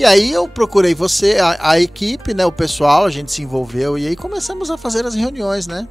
E aí eu procurei você, a, a, equipe, né, o pessoal, a gente se envolveu e aí começamos a fazer as reuniões, né?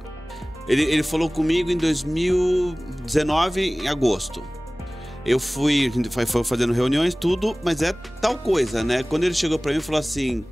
Ele, ele falou comigo em 2019, em agosto. Eu fui, a gente foi fazendo reuniões, tudo, mas é tal coisa, né? Quando ele chegou para mim e falou assim,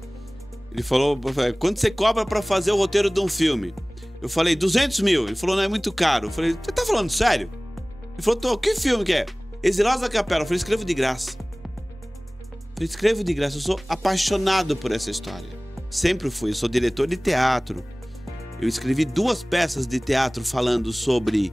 ele falou, quanto você cobra para fazer o roteiro de um filme? Eu falei, 200 mil. Ele falou, não, é muito caro. Eu falei, você tá falando sério? Ele falou, Tô, que filme que é? Exilados da Capela. Eu falei, escrevo de graça. Eu escrevo de graça. Eu sou apaixonado por essa história. Sempre fui. Eu sou diretor de teatro. Eu escrevi duas peças de teatro falando sobre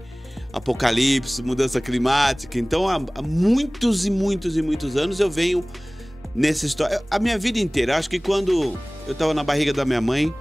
apocalipse, mudança climática. Então, há, muitos e muitos e muitos anos eu venho nessa história. A minha vida inteira. Acho que quando eu estava na barriga da minha mãe,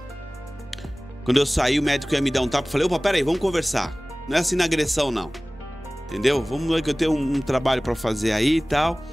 quando eu saí, o médico ia me dar um tapa. Eu falei: opa, peraí, vamos conversar. Não é assim na agressão, não. Entendeu? Vamos ver que eu tenho um, um trabalho para fazer aí e tal.